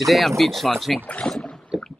Today I'm beach launching.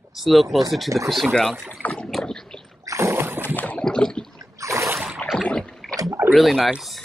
It's a little closer to the fishing ground. Really nice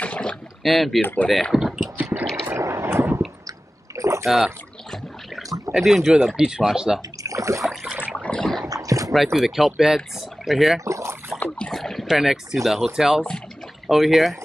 and beautiful day. Uh, I do enjoy the beach launch though. Right through the kelp beds right here. Right next to the hotels over here.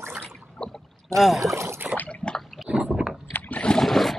Uh,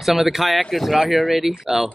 some of the kayakers are out here already. So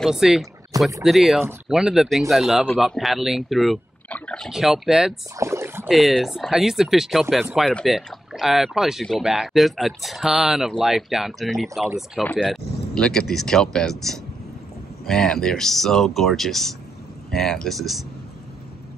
we'll see what's the deal. One of the things I love about paddling through kelp beds is I used to fish kelp beds quite a bit. I probably should go back. There's a ton of life down underneath all this kelp bed. Look at these kelp beds. Man, they are so gorgeous. Man, this is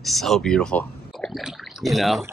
so beautiful. You know,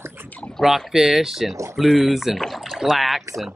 rockfish and blues and blacks and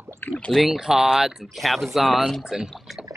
lingcods and cabezons and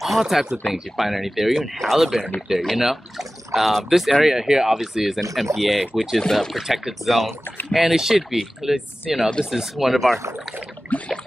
all types of things you find underneath there, even halibut underneath there, you know? Um, this area here obviously is an MPA, which is a protected zone, and it should be. It's, you know, this is one of our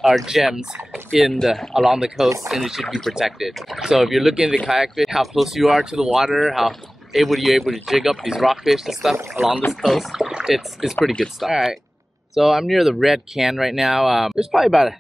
our gems in the along the coast, and it should be protected. So if you're looking the kayak fish, how close you are to the water, how able you able to jig up these rockfish and stuff along this coast, it's it's pretty good stuff. All right, so I'm near the red can right now. Um, there's probably about a,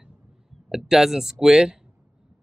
a dozen squid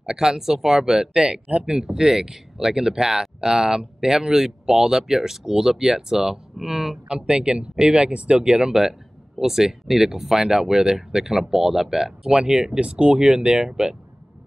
I caught so far, but thick, nothing thick like in the past. Um, they haven't really balled up yet or schooled up yet, so mm, I'm thinking maybe I can still get them, but we'll see. Need to go find out where they're they're kind of balled up at. One here, just school here and there, but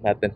nothing.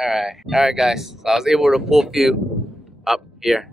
All right, all right, guys. So I was able to pull a few up here.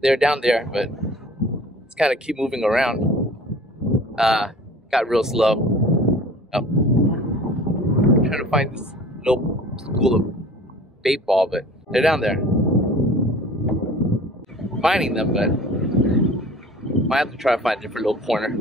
They're down there, but it's kind of keep moving around. Uh, got real slow trying to find this little school of bait ball, but they're down there. Finding them, but might have to try to find a different little corner.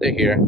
They're here.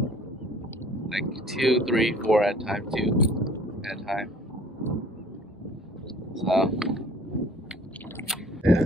Like two, three, four at a time, two at a time. So, yeah.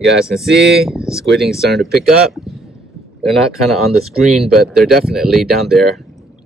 You guys can see, squidding starting to pick up. They're not kind of on the screen, but they're definitely down there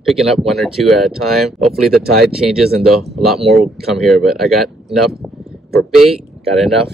picking up one or two at a time. Hopefully the tide changes and though a lot more will come here, but I got enough for bait, got enough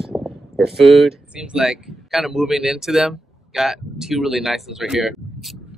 for food. Seems like kind of moving into them. Got two really nice ones right here.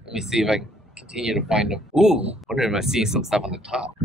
Let me see if I can continue to find them. Ooh, wonder if I see some stuff on the top.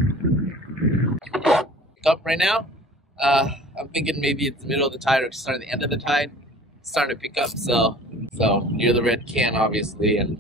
Pick up right now. Uh, I'm thinking maybe it's the middle of the tide or starting the end of the tide. starting to pick up, so so near the red can obviously, and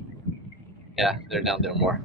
yeah, they're down there more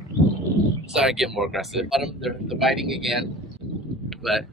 starting to get more aggressive. Bottom, they're, they're biting again, but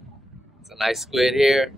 it's a nice squid here.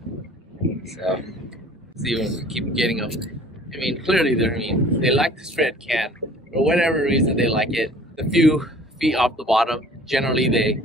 So see if we keep getting them. I mean, clearly they're. Mean, they like this red can for whatever reason. They like it. The few feet off the bottom, generally they.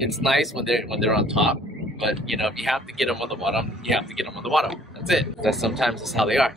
It's nice when they're when they're on top, but you know if you have to get them on the bottom, you have to get them on the bottom. That's it. That's sometimes that's how they are.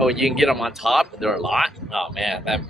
Oh, you can get them on top. They're a lot. Oh man, that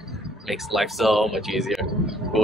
makes life so much easier.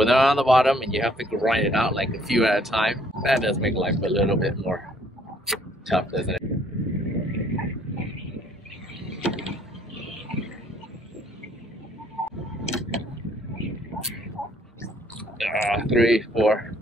They're on the bottom and you have to grind it out like a few at a time, that does make life a little bit more tough, doesn't it? Uh, three, four,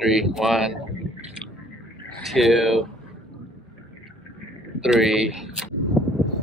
three, one, two, three.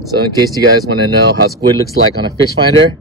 So in case you guys want to know how squid looks like on a fish finder,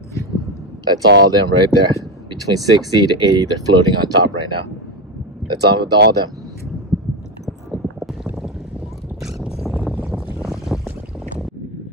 that's all them right there. Between 60 to 80, they're floating on top right now. That's all, all of them.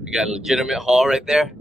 We got a legitimate haul right there.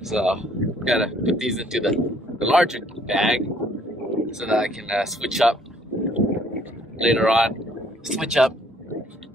So gotta put these into the, the larger bag so that I can uh, switch up later on. Switch up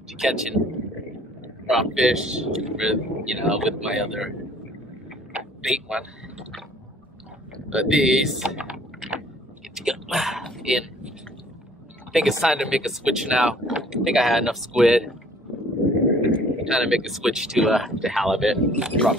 to catching raw fish with you know with my other bait one. But these in. I think it's time to make a switch now. I think I had enough squid. Time to make a switch to uh, to halibut,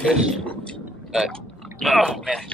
fish. But oh man,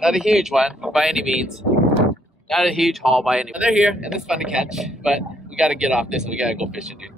not a huge one by any means. Not a huge haul by any. They're here and it's fun to catch, but we got to get off this and we got to go fishing, dude.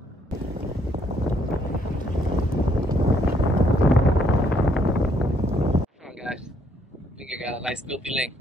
Come on, guys. I think I got a nice filthy ling.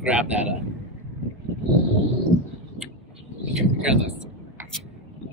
Grab that up. Here, here this.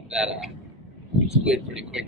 That uh, squid pretty quick.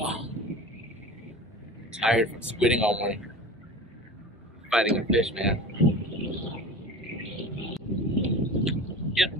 Oh. Tired from squidding all morning. Fighting a fish, man. Yep.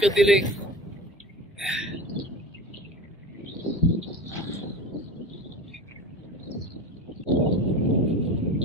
Filthy ling.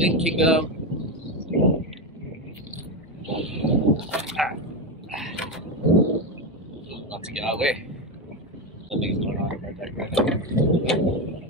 Can go. Ah. About to get out of the way. Nothing's going on right there right now.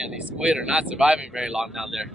Man, these squid are not surviving very long down there.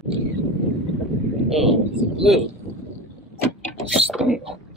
Oh, it's blue.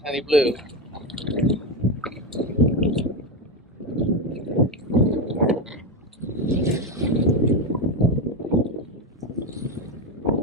Tiny blue.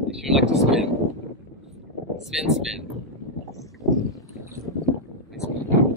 They sure like to spin. Spin, spin. Nice one.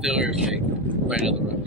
Still everything. Right on the road.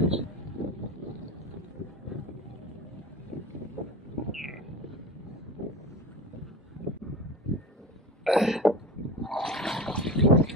Good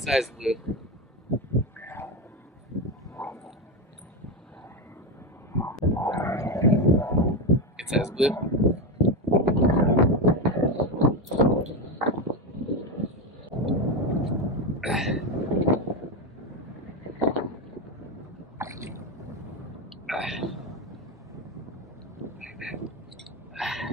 size blue. Good size blue.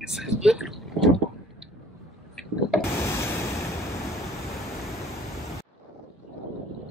Good size blue.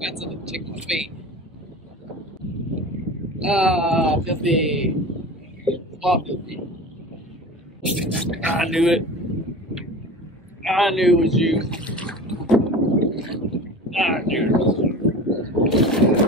That's a tick my feet. Ah, filthy. Filthy. I knew it. I knew it was you. I knew it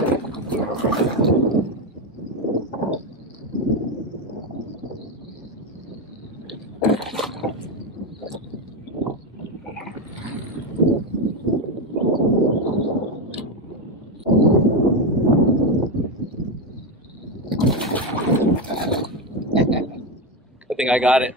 I got it.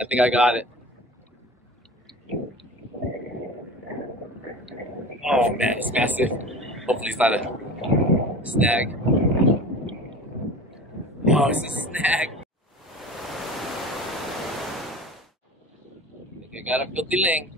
I think I got it. Oh man, it's massive. Hopefully it's not a snag. Oh, it's a snag. I think I got a filthy ling.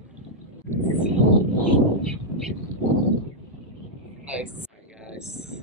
Nice. Alright guys.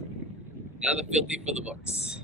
Another filthy for the books.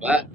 But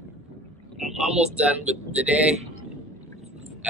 almost done with the day.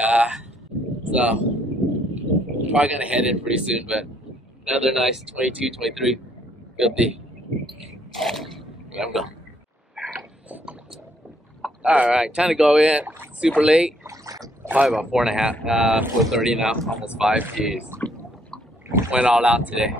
Uh, so, probably gonna head in pretty soon, but another nice 22, 23 filthy. Let 'em go. Alright, time to go in. Super late. Probably about four and a half, uh, 4.30 now, almost five. Jeez. Went all out today.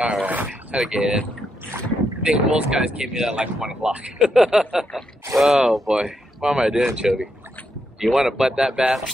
Alright, time to get in. Think most guys came in at like 1 o'clock. oh boy. What am I doing, Chovy? Do you want to butt that bad?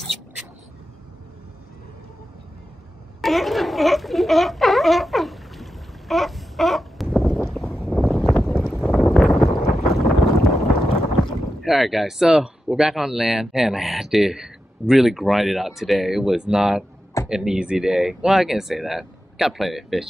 Alright guys, so we're back on land and I had to really grind it out today. It was not an easy day. Well, I can't say that. Got plenty of fish,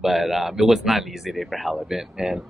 but um, it was not an easy day for halibut. And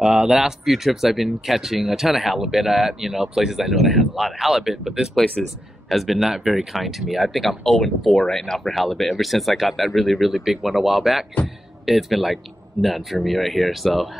uh, the last few trips I've been catching a ton of halibut at, you know, places I know that has a lot of halibut, but this place is, has been not very kind to me. I think I'm 0 and 4 right now for halibut ever since I got that really, really big one a while back. It's been like none for me right here. So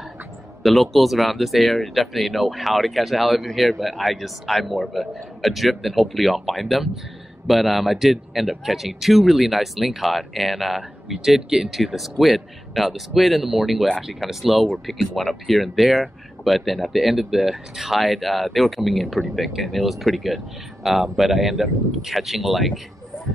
the locals around this area definitely know how to catch a halibut here, but I just, I'm more of a, a drift and hopefully I'll find them. But um, I did end up catching two really nice lingcod and uh, we did get into the squid. Now the squid in the morning were actually kind of slow. We're picking one up here and there, but then at the end of the tide, uh, they were coming in pretty thick and it was pretty good. Um, but I ended up catching like,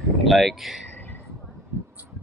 like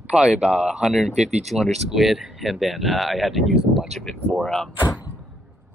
probably about 150, 200 squid, and then uh, I had to use a bunch of it for um,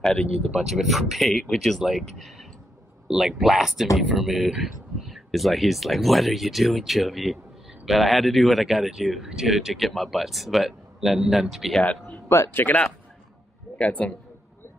I had to use a bunch of it for bait, which is like like blasting me for me. It's like he's like, "What are you doing, Chovy?" But I had to do what I got to do to to get my butts, but none, none to be had. But check it out, got some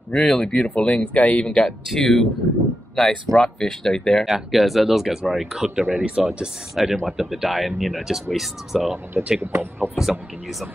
really beautiful lings. Guy even got two nice rockfish right there. Yeah, because uh, those guys were already cooked already, so I just I didn't want them to die and you know just waste. So I'm gonna take them home. Hopefully someone can use them.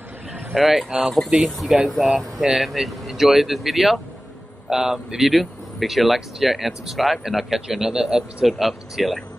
All right. Um, hopefully you guys uh, can enjoy this video. Um, if you do, make sure to like, share, and subscribe, and I'll catch you another episode of TLA.